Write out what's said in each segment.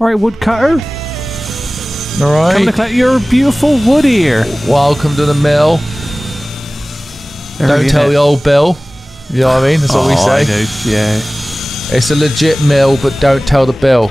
All right, woodcutter. All Come to right. collect your beautiful wood here. Welcome to the mill. There Don't tell the old Bill. You know what I mean? That's what we Oh, I say. know, Yeah. It's a legit mill, but don't tell the bill.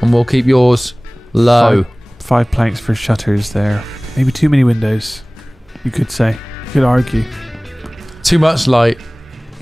And we'll keep yours low. Five, five planks for shutters there. Maybe too many windows. You could say. You could argue. Too much light.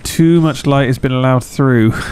Too much light has been allowed through.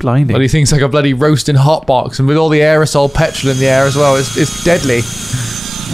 It's blinding. Bloody thing's like a bloody roasting hot box, and with all the aerosol petrol in the air as well, it's, it's deadly.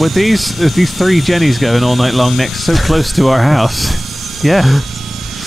With these with these three Jennies going all night long next so close to our house. Yeah.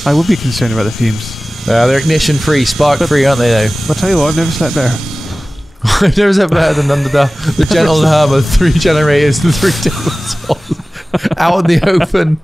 I would be concerned about the fumes. Uh, they're ignition free, spark free, aren't they? Though. I'll tell you what, I've never slept there. I've never slept better than under the, the gentle hum of three generators and three different out in the open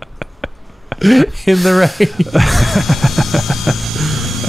in the rain.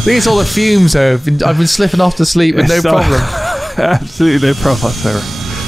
I think it's all the fumes. Though. I've been, I've been slipping off to sleep with no It's, problem. Absolutely no problem whatsoever.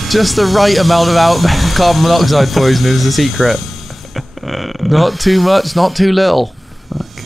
Just the right amount of out carbon monoxide poisoning is the secret. Not too much, not too little.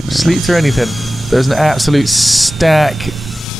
Sleep through anything. There's an absolute stack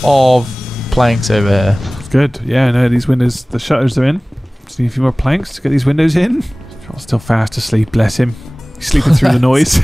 of planks over here. Good. Yeah, no, these windows, the shutters are in. Just need a few more planks to get these windows in. Still fast asleep, bless him. He's sleeping through the noise.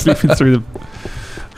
sleeping through the,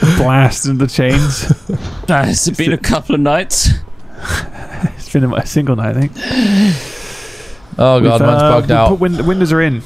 the blast and the chains. Ah, it's been a couple of nights. It's been a single night, I think. Oh god, We've, mine's uh, bugged out. Put win- windows are in.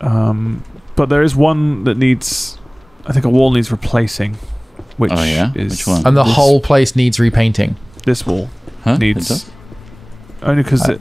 Um, but there is one that needs, I think a wall needs replacing. Which Oh, yeah? is Which one? and the this, whole place needs repainting. this wall Huh? Needs only because Uh, it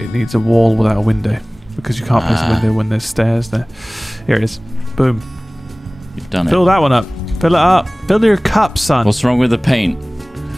it needs a wall without a window because you can't place a Ah. window when there's stairs there. Here it is. Boom. You've done it. Fill that one up. Fill it up. Fill your cup, son. What's wrong with the paint?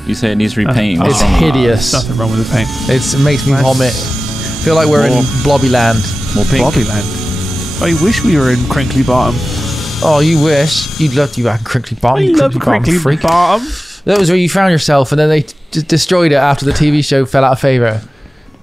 You say it needs repainting. Uh, What's It's wrong with it? hideous. Nothing wrong with the paint. It's, it makes me Nice. vomit. Feel like we're More- in Blobby Land. More pink. Bobbyland. I wish we were in Crinkley Bottom. Oh, you wish you'd love to be back in Crinkley Bottom. I you love Crinkley Bottom Crinkly freak. Bottom. That was where you found yourself, and then they d- destroyed it after the TV show fell out of favour.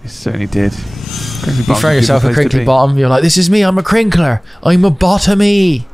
It certainly did. Crinkly You Bottom's a found yourself a good place to crinkly be. bottom. You're like, this is me. I'm a crinkler. I'm a bottomy.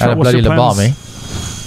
And a what's bloody your plans? lobotomy.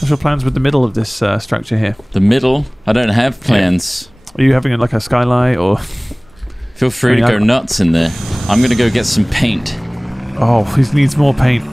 What's your plans with the middle of this uh, structure here? The middle. I don't have plans. Are you having it like a skylight or? Feel free I mean, to go I- nuts in there. I'm gonna go get some paint. Oh, he needs more paint.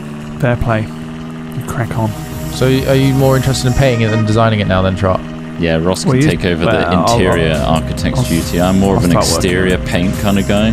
Fair play. You crack on. So, are you more interested in painting it than designing it now, then, Trott? Yeah, Ross can Well, you- take over well, the I'll- interior architect's I'll- duty. I'm more of I'll an start working exterior paint kind of guy.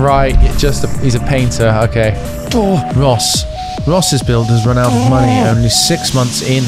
Right, just a, he's a painter. Okay. Oh, Ross. Ross's build has run out of money. Only six months in.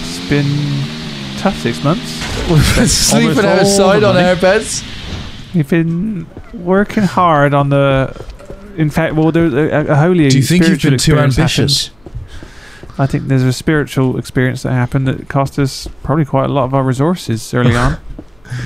It's been tough six months. We've been sleeping outside on our beds. We've been working hard on the. In fact, well, there's a, a holy. Do you think you've been too ambitious? happened. I think there's a spiritual experience that happened that cost us probably quite a lot of our resources early on,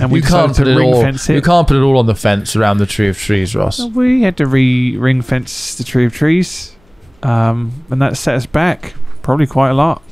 and we can't put to it all. fence You can't put it all on the fence around the tree of trees, Ross. We had to re ring fence the tree of trees, um, and that set us back probably quite a lot.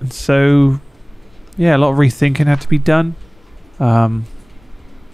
And so, yeah, a lot of rethinking had to be done. Um,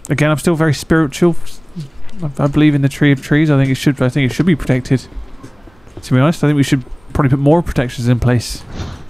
again, I'm still very spiritual. I, believe in the tree of trees. I think it should. I think it should be protected. To be honest, I think we should probably put more protections in place.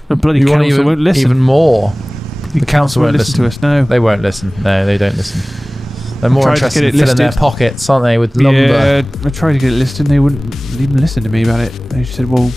The bloody You council even, won't listen. even more. the council won't listen to us. No. They won't listen. No, they don't listen. They're more interested in filling their pockets, aren't they, with lumber? Yeah, I tried to get it listed. and They wouldn't even listen to me about it. They said, "Well,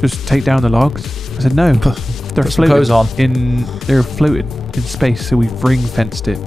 just take down the logs." I said, "No, they're Put floating on. in. They're floated in space, so we've ring fenced it.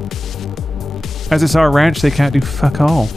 As it's our ranch, they can't do fuck all.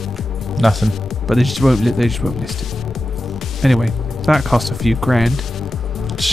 Nothing. But they just won't. Li- they just won't list it. Anyway, that cost a few grand.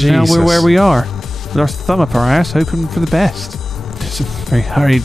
Now we're where we are, with our thumb up our ass, hoping for the best. It's a very hurried,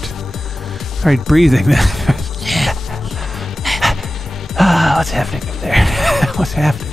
hurried breathing there. yeah. ah, what's happening up there? what's happening?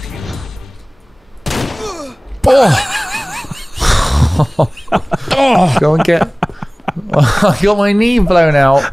Oh, go and get. I got my knee blown out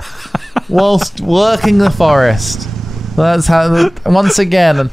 whilst working the forest. That's how. The, once again,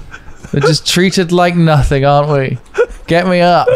we're just treated like nothing, aren't we? Get me up.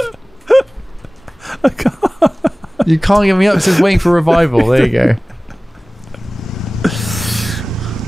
You can't get me up. It says waiting for revival. There you go.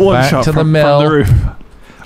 One Back shot to the from, from the roof.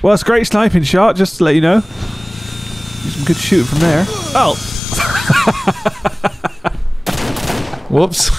Well, it's a great sniping shot, just to let you know. Some good shooting from there. Oh, Whoops.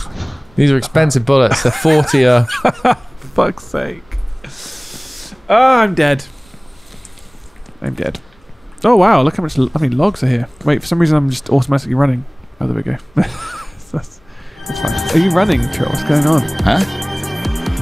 These are expensive bullets. They're 40 uh fuck's sake. Oh, I'm dead. I'm dead. Oh wow! Look how much how many logs are here. Wait, for some reason I'm just automatically running. Oh, there we go. that's, that's fine. Are you running, Trill? What's going on? Huh?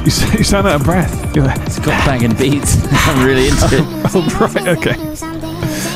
You, you sound out of breath. You're like, It's got banging beats. I'm really into it. oh right, okay.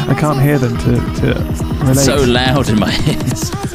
I can't hear them to to relate. So loud in my ears.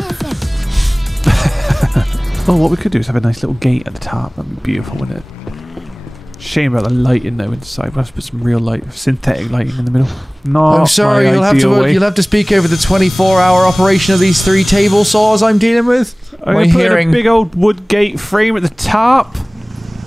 Oh, what we could do is have a nice little gate at the top. That'd be beautiful, wouldn't it? Shame about the lighting though inside. We'll have to put some real light, synthetic lighting in the middle. No, I'm sorry, you'll have to way. you'll have to speak over the 24-hour operation of these three table saws I'm dealing with. I'm My gonna put in hearing- a big old wood gate frame at the top.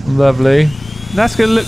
Lovely. That's gonna look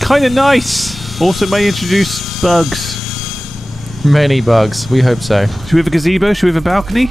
kind of nice. Also, may introduce bugs. Many bugs. We hope so. Should we have a gazebo? Should we have a balcony?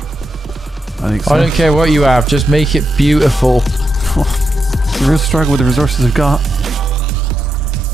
I think so. I don't care what you have, just make it beautiful. It's a real struggle with the resources I've got.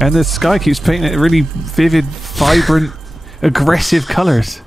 And the sky keeps painting it really vivid, vibrant, aggressive colours.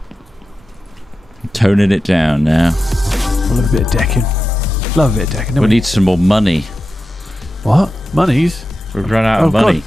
Toning it down now. A little bit of decking. Love a bit of decking. We we? need some more money. What? Monies? We've run out Oh, of money.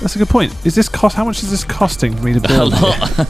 That's a good point. Is this cost? How much is this costing me to build? A build? lot.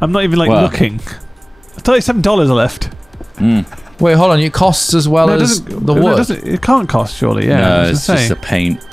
I'm not even like Well. looking. Thirty-seven dollars left. Mm. Wait, hold on. It costs as well No, it as doesn't- the no, It, wood. doesn't, it can't cost, surely. Yeah. No, it's gonna just the paint.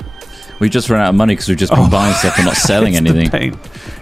We just run out of money because we've just been Oh. buying stuff and not selling it's anything. The paint.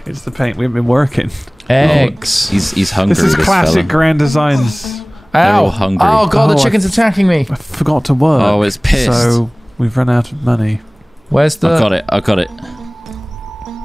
It's the paint. We haven't been working. Eggs. He's he's hungry. This is this classic fella. Grand Designs. Ow! all hungry. Oh god, Oh, the chicken's attacking me. I forgot to work. Oh, it's pissed. So we've run out of money. Where's the? I the? got it. I got it.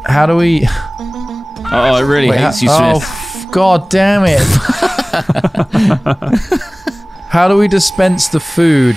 How do we? Oh, oh it really Wait, hates ha- you, oh, Smith. f- god damn it! How do we dispense the food?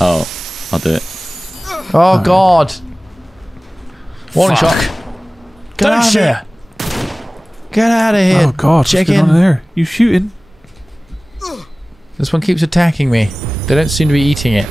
Oh, I'll do it. Oh god! Warning Fuck. shot. Get Don't out of shoot. here! Get out of here! oh God! What's chicken. going on there? You shooting? This one keeps attacking me. They don't seem to be eating it.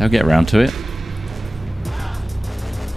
I'll get around to it.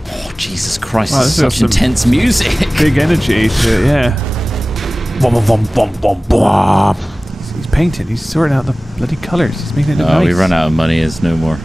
Oh, Jesus Christ! Wow, this this is is such intense music. Big energy to it. Yeah. Bum, bum, bum, bum, bum, bum. He's, he's painting. He's sorting out the bloody colours. He's making it look Oh, nice. we run out of money. There's no more.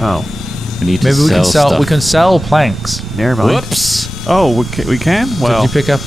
Oh, We need to Maybe we sell can sell. stuff. We can sell planks. never mind. Whoops! Oh, we can. We can? Well, did you pick up?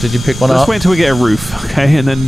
Did you pick one up? let's wait until we get a roof, okay, and then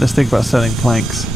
let's think about selling planks.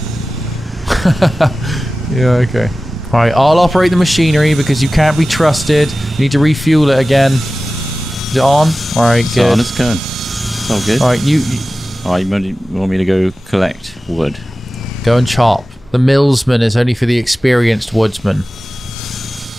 Yeah. Okay. All right. I'll operate the machinery because you can't be trusted. You need to refuel it again. Is it on? All right. It's Good. on, it's good. It's all good. All right. You, you Oh, you want, me to go collect wood? go and chop. The millsman is only for the experienced woodsman.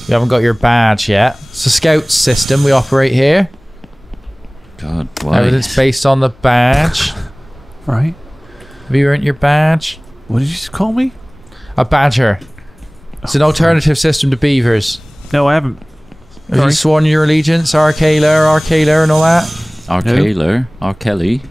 You haven't got your badge yet. It's a scout system we operate here. God, why? Everything's based on the badge. Right? Have you earned your badge? What did you just call me? A badger. It's an alternative system to beavers. No, I haven't. Have Sorry. you sworn your allegiance, R. Kaler, R. Arcala, and all that? R. Arcalo, R. Kelly.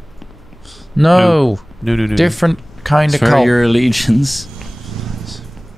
No, No, no, no. different kind of Swear cult. your allegiance.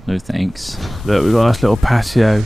No thanks. Look, we've got a nice little patio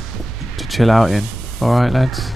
to chill out in. All right, lads.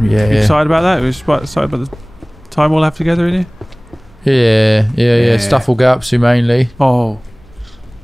Yeah, You yeah. excited about that? We're just excited about the time we'll have together in here. yeah, yeah, yeah. Yeah. Stuff will go up to mainly Oh,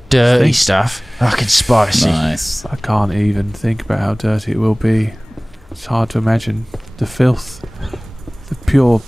dirty Think- stuff. Fucking spicy. Nice. I can't even think about how dirty it will be. It's hard to imagine the filth, the pure,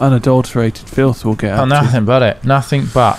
unadulterated filth we'll get Oh, up to. nothing but it. Nothing but.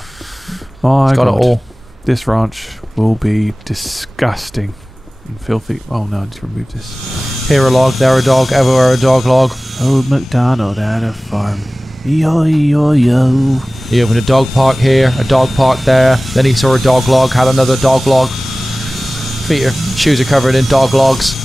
My It's got God. it all. This ranch will be disgusting and filthy. Oh no, I need to remove this. Here a log, there a dog, everywhere a dog log. Oh, Old MacDonald had a farm. Yo yo yo. He opened a dog park here, a dog park there. Then he saw a dog log, had another dog log. Feet are, shoes are covered in dog logs.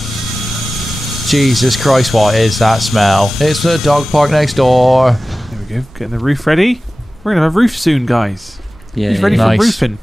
Jesus Christ, what is that smell? It's the dog park next door. There we go. Getting the roof ready. We're gonna have a roof soon, guys. Yeah. He's ready Nice. for roofing.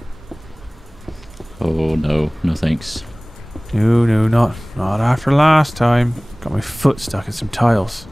Oh no, no thanks. No, no, not not after last time. Got my foot stuck in some tiles.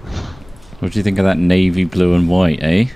What do you think of that navy blue and white, eh?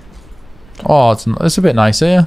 Oh, it's, it's a bit nicer, yeah.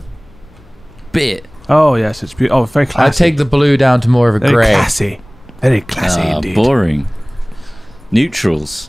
Bit. Oh yes, it's beautiful. Oh, very classy. I take the blue down to more of a very grey. classy. Very classy Ah, indeed. boring. Neutrals.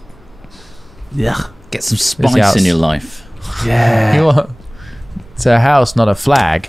Yeah. Get some spice in your life. You Yeah. want- It's a house, not a flag.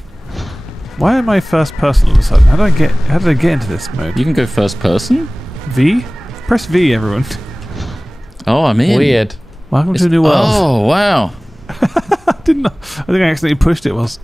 Why am I first person all of a sudden? How did I get? How did I get into this mode? You can go first person. V. Press V, everyone. Oh, I'm in. Weird. Welcome It's- to a new world. Oh wow. I didn't. know- I think I accidentally pushed it. Was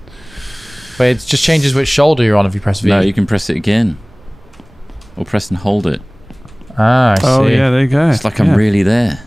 But it just changes which shoulder you're on if you press V. No, you can press it again. Or press and hold it. ah, I oh see. yeah, there you go. It's like I'm Yeah. really there.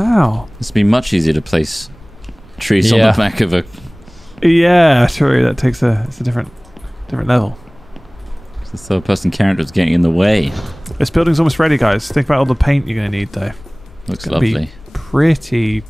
Wow. It's been much easier to place trees on the back of a. Yeah, sure. That takes a. It's a different, different level. The third person character is getting in the way. This building's almost ready, guys. Think about all the paint you're going to need, though. Looks gonna be lovely. Pretty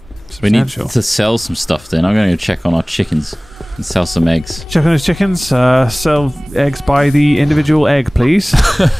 We need substantial. to sell some stuff then. I'm going to go check on our chickens and sell some eggs. Check on those chickens. Uh, sell eggs by the individual egg, please,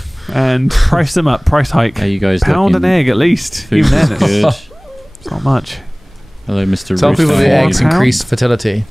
and price them up. Price hike. How you guys Pound looking? an egg at least. Food Even then, it's, good. it's not much. Hello, Mr. Tell people the eggs pound? increase fertility.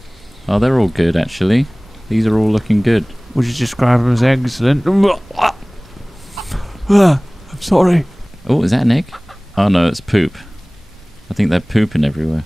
Oh, they're all good actually. These are all looking good. Would you describe them as excellent? I'm sorry. Oh, is that an egg? Oh no, it's poop. I think they're pooping everywhere.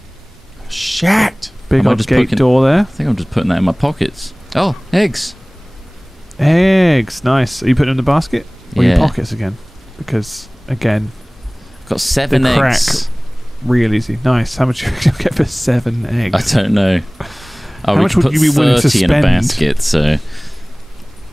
Shit. Big I old just gate poking- door there. I think I'm just putting that in my pockets. Oh, eggs. Eggs. Nice. Are you putting them in the basket or yeah. your pockets again? Because again, Got seven The crack. eggs. real easy. Nice. How much you get for seven eggs? I don't know. Oh, How much would you be willing to 30 in a spend? basket, so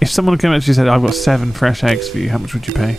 If someone came up to you and said, "I've got seven fresh eggs for you," how much would you pay?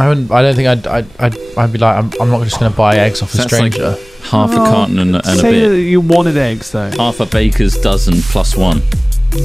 I wouldn't. I don't think I'd. I'd. I'd, I'd be like, I'm, I'm not just going to buy eggs off a That's like- stranger. half a Oh, carton and, and a Say bit. that you wanted eggs though. Half a baker's dozen plus one.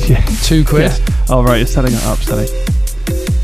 Yeah. Two quid. Oh right, you're selling it up, Sally.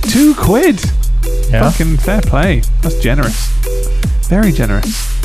Two quid. Yeah. Fucking fair play. That's generous. Very generous.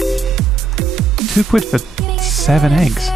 Two quid for seven eggs.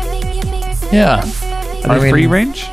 Yeah. Are I they mean- free range?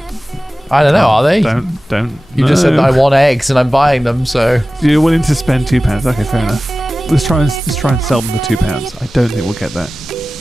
I don't know. Are they? Don't don't. You just said that I want eggs and I'm buying them. So You're willing to spend two pounds. Okay, fair enough. Let's try and let's try and sell them for two pounds. I don't think we'll get that.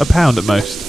A pound at most.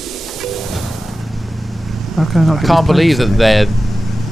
How can I I can't believe that they're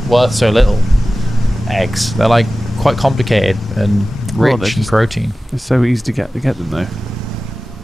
worth so little. Eggs. They're like quite complicated and rich they're in just- protein. It's so easy to get to get them though.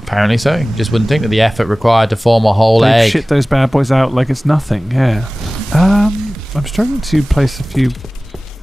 Apparently so. You just wouldn't think that the effort required to form a whole They egg. shit those bad boys out like it's nothing. Yeah. Um, I'm struggling to place a few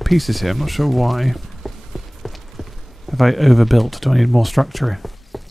pieces here. I'm not sure why. Have I overbuilt? Do I need more structure?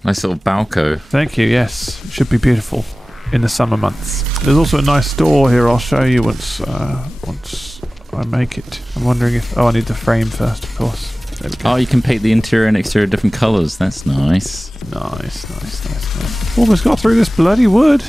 Nice little balco. Thank you. Yes, it should be beautiful in the summer months. There's also a nice door here. I'll show you once uh, once I make it. I'm wondering if oh I need the frame first, of course. There we go. Oh, you can paint the interior and exterior different colours. That's nice. Nice, nice, nice, nice. Almost got through this bloody wood.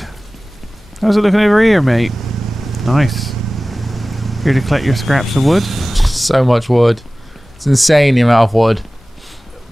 How's it looking over here, mate? Nice. Here to collect your scraps of wood. So much wood. It's insane the amount of wood.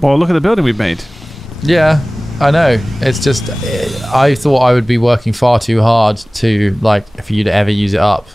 Well, look at the building we've made. Yeah, I know. It's just eh, I thought I would be working far too hard to like for you to ever use it up.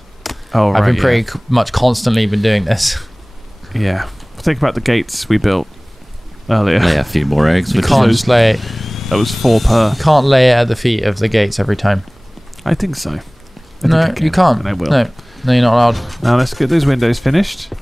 Oh, right, I've been pretty c- much constantly been doing this. Yeah. Think about the gates we built earlier. Lay a few more eggs. You can't just lay it. That was four per. You can't lay it at the feet of the gates every time. I think so. I think no, I can, you can't. And I will. No, no, you're not allowed. Now let's get those windows finished.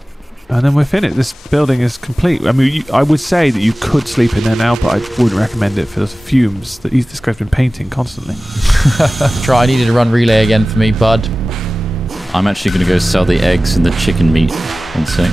And then we're finished. This building is complete. I mean, you, I would say that you could sleep in there now, but I wouldn't recommend it for the fumes that he's this guy's been painting constantly. Try. I needed to run relay again for me, bud. I'm actually going to go sell the eggs and the chicken meat. One sec.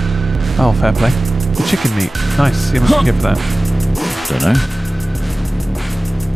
Oh, fair play. The chicken meat. Nice. See how much you get for that. Don't know.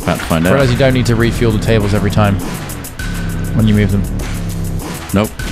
About to find I realize you don't need to refuel the tables every time when you move them.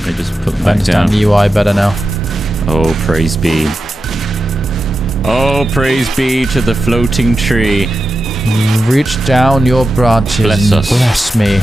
Nope. They just put them I back down. the UI better now. Oh, praise be. Oh, praise be to the floating tree. Reach down your branches Bless and us. bless me.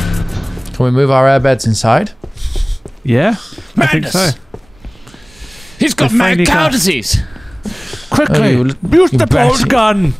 Can we move our airbeds inside? Yeah? I think so. He's got They mad cow got- disease. Quickly! Oh, you- use you the bolt bastard. gun!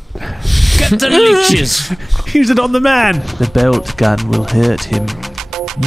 Get the leeches. Use it on the man! The belt gun will hurt him.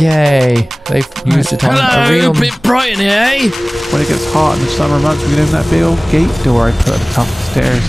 Yay! They've used it on a Hello, real. bit bright in here, eh? When it gets hot in the summer months, we can open that big old gate door I put at the top of the stairs.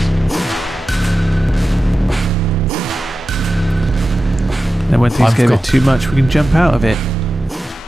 Then when things I've get a bit too much, we can jump out of it.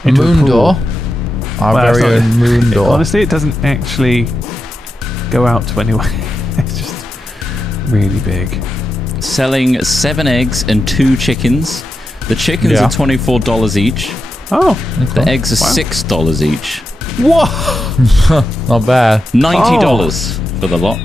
A into a moon pool. door. Our Well, it's very not- own moon door. Honestly, it doesn't actually go out to anywhere. it's just really big. Selling seven eggs and two chickens. The chickens Yeah. are twenty-four dollars each. Oh, The eggs are Wow. six dollars each. What? Not bad. Ninety dollars oh. for the lot.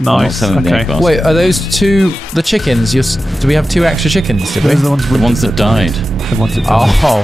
Nice. selling the egg Okay. Wait, are those two the chickens? You're, do we have two extra chickens? Did we? Those are the ones, The ones that died. The ones that died. Oh,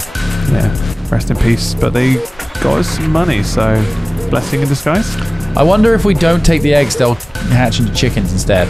Yeah. Rest in peace. But they got us some money, so blessing in disguise. I wonder if we don't take the eggs, they'll hatch into chickens instead.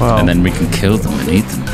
Well, And then we can kill them and eat them.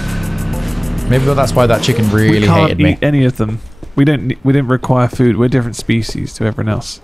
Maybe that's why that chicken really we really can't hated eat me. any of them. We don't. We didn't require food. We're different species to everyone else.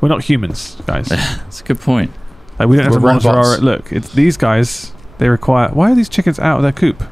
We're not humans, guys. That's a good point. Like, we don't have We're to monitor robots. our. Look, it's these guys. They require. Why are these chickens out of their coop?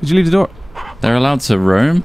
Did you leave the door? They're allowed to roam.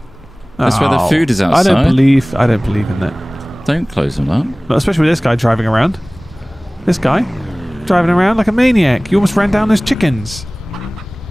That's where the Oh, food is outside. I don't believe. I don't believe in that. Don't close them up. Not especially with this guy driving around. This guy driving around like a maniac. You almost ran down those chickens.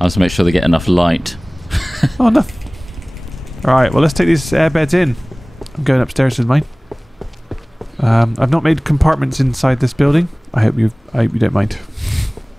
I have to make sure they get enough light. Oh no. All right. Well, let's take these air beds in. I'm going upstairs with mine. Um, I've not made compartments inside this building. I hope you. I hope you don't mind.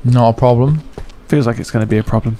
Not a problem. Feels like it's going to be a problem.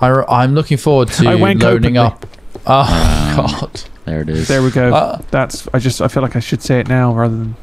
I, am looking forward to I loading openly. up. Oh, Um, God. There it is. There we go. Uh, That's. I just. I feel like I should say it now rather than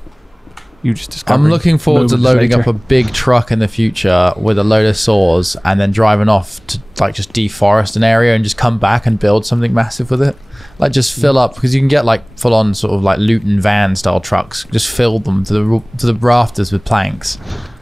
you just discover. I'm looking forward to loading later. up a big truck in the future with a load of saws and then driving off to like just deforest an area and just come back and build something massive with it. Like just fill up because you can get like full on sort of like Luton van style trucks. Just fill them to the to the rafters with planks.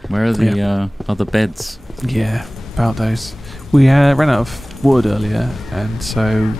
Where are the uh, other beds? Yeah, about those. We uh, ran out of wood earlier, and so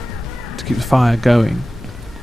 to keep the fire going,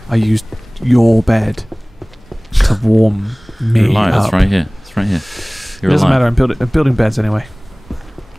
I used your bed to warm me You're alive. up. It's right here. It's right here. It You're doesn't alive. matter. I'm building, I'm building beds anyway.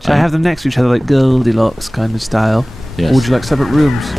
Should I have them next to each other like Goldilocks kind of style, Yes. or would you like separate rooms?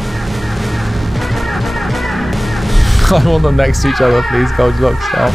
I want them next to each other, please. Goldilocks style.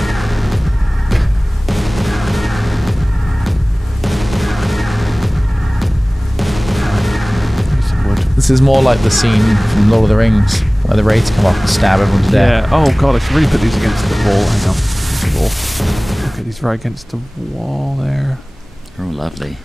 Use some wood. This is more like the scene from Lord of the Rings where the wraiths come up and stab everyone to death. Yeah. Oh god, I should really put these against the wall. Hang on. The wall. Okay, these right against the wall there. Oh, lovely.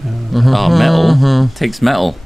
Uh, Mhm, Oh, metal. mhm. Takes metal.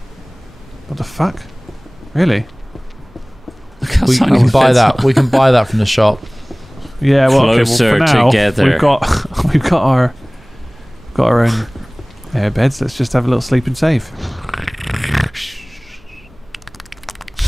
what the fuck? Really? We, we can the buy that. We can buy that from the shop. Yeah, well, okay, well, Closer for now, together. We've got we've got our got our own air beds. Let's just have a little sleep and save.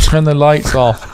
Turn the lights off.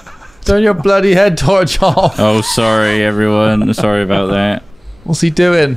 Turn your bloody head torch off. Oh, sorry, everyone. sorry about that. What's he doing?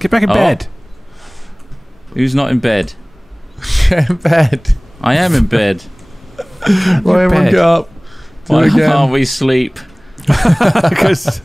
Get back in Oh. bed. Who's not in bed? Get in bed. I am in bed. Why everyone bed. get up? Do Why again. can't we sleep? Because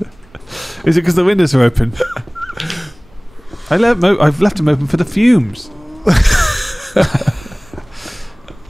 is it because the windows are open? I left. Mo- I've left them open for the fumes.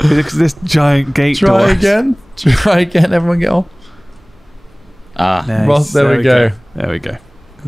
Is it because this giant gate Try door? again. Try again. Everyone get on. Ah, Nice. Well, there we go. There we go.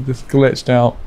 Just glitched out.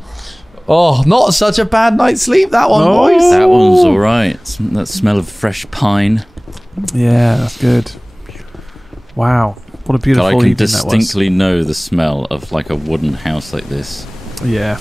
Oh, not such a bad night's sleep. That one, No. boys. that one's all right. That smell of fresh pine. Yeah, that's good. Wow, what a God, beautiful I can evening that was. distinctly know the smell of like a wooden house like this. Yeah.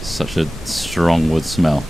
Such a strong wood smell.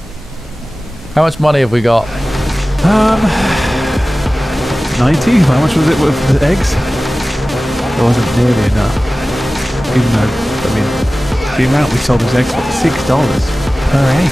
How much money have we got? Um, 90? How much was it with the eggs? It wasn't nearly enough. Even though, I mean, the amount we sold those eggs for, $6 per egg.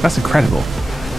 That's incredible.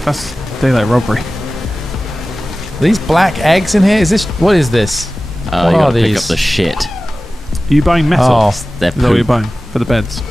That's daylight robbery. Are these black eggs in here? Is this what is this? Uh, What you are gotta pick up the shit. Are you buying metal? Oh, They're Is that what you're poop. buying for the beds?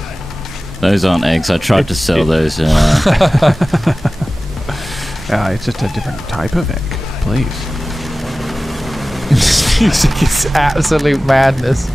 Those aren't eggs. I tried It- to sell it- those. Uh, Yeah, it's just a different type of egg. Please. This music is absolute madness.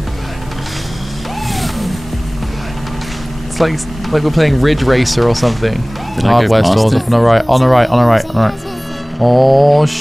It's like like we're playing Ridge Racer or something. Did I go Hardware past stores it? on the right, on the right, on the right, on the right. Oh sh-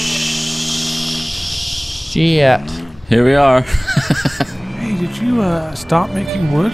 shit! here we are. Hey, did you uh, start making wood?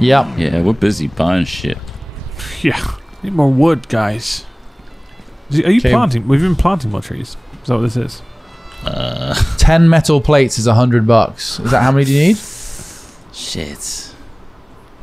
Yep. Yeah, we're busy buying shit. Yeah. Need more wood, guys. Are you Okay. planting? We've been planting more trees. Is that what this is? Uh, Ten metal plates is a hundred bucks. Is that how many do you need? shit.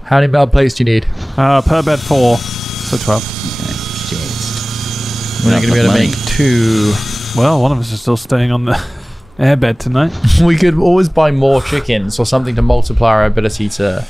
How many metal plates do you need? Uh, per bed four, so twelve. Shit. We're not Not going to be able to enough make two. Well, one of us is still staying on the Airbed tonight. we could always buy more chickens or something to multiply our ability to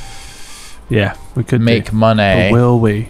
Yeah, we could make Do. But money. will we?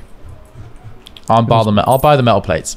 I'll buy the I'll buy the metal plates.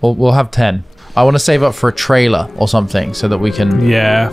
We'll we'll have ten. I want to save up for a trailer or something so that we can Yeah.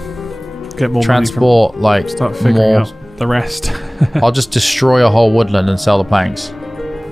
Get more transport like Money from, start figuring more. out the rest. I'll just destroy a whole woodland and sell the planks.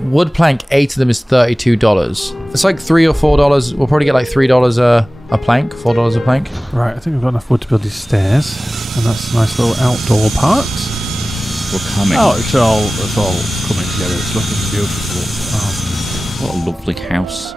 Wood plank, eight of them is thirty-two dollars. It's like three or four dollars. We'll probably get like three dollars a a plank, four dollars a plank. right, I think we've got enough wood to build these stairs, and that's a nice little outdoor part. We're coming. Oh, it's all it's all coming together. It's looking beautiful. Um, What a lovely house.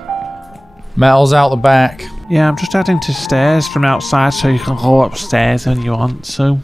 Metal's out the back. yeah, I'm just adding to stairs from outside, so you can go upstairs when you want. So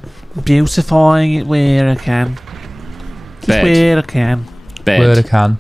beautifying it where I can, just Bed. where I can. Bed. Word I can.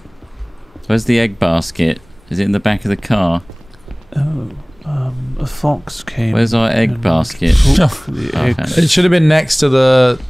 Where's the egg basket? Is it in the back of the car? Oh, um, a fox came. Where's our egg basket? took Oh, It should have been next to the.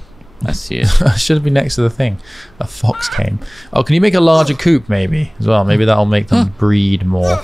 I see it. it should have been next to the thing. A fox came. Oh, can you make a larger coop maybe as well? Maybe that'll make them breed more.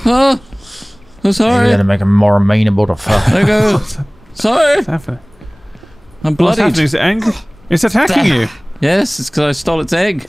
Oh, I'm Maybe sorry. that'll make them more amenable to fuck. There you go. Sorry. I'm What's happening? bloodied. Is it angry? It's attacking you. Yes, it's because I stole its egg.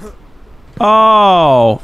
Oh,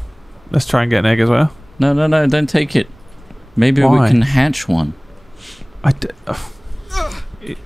let's try and get an egg as well. No, no, no, don't take it. Maybe Why? we can hatch one. I d- It-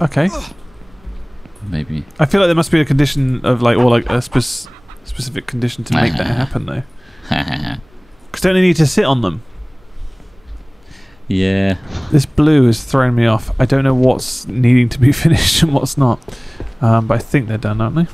okay. Maybe. I feel like there must be a condition of like, or like a spec- specific condition to make that ah. happen though. Because don't they need to sit on them? Yeah. This blue is throwing me off. I don't know what's needing to be finished and what's not. Um, but I think they're done, aren't they?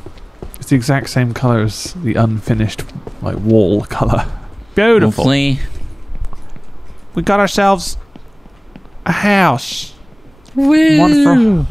It's the exact same colour as the unfinished like wall colour. Beautiful. Lovely. We got ourselves a house. Woo. Wonderful.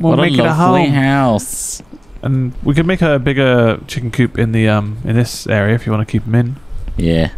We'll what make a it a home. house. And we could make a bigger chicken coop in the um in this area if you want to keep them in. Yeah.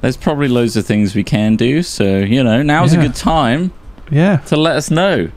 There's probably loads of things we can do, so, you know, now's Yeah. a good time Yeah, to let us know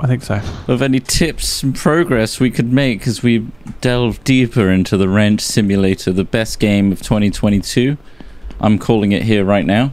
I think so. of any tips and progress we could make as we delve deeper into the Ranch Simulator, the best game of 2022. I'm calling it here right now.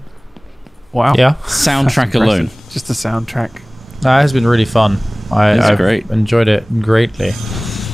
Wow. Yeah, Soundtrack alone. Just the soundtrack. that has been really fun. I, I've great. enjoyed it greatly.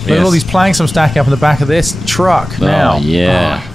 Look at all these planks I'm stacking up in the back of this truck oh, now. Oh, yeah.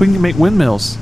We can make windmills.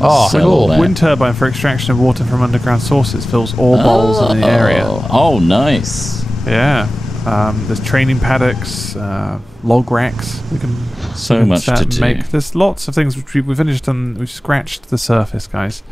Oh, Sell cool. all. Wind turbine for extraction of water from underground sources fills all bowls in the area. Oh, oh, nice. Yeah. Um, there's training paddocks, uh, log racks. We can So we can much to and do. make. There's lots of things which we, we've only just. We've scratched the surface, guys.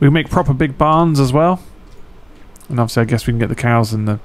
We can make proper big barns as well, and obviously, I guess we can get the cows and the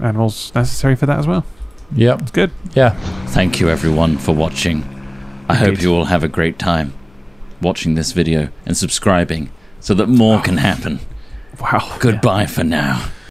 animals necessary for that as well. Yep. It's good. Yeah. Thank you everyone for watching. I hope you all have a great time watching this video and subscribing so that more can oh. happen. Wow. Goodbye for now.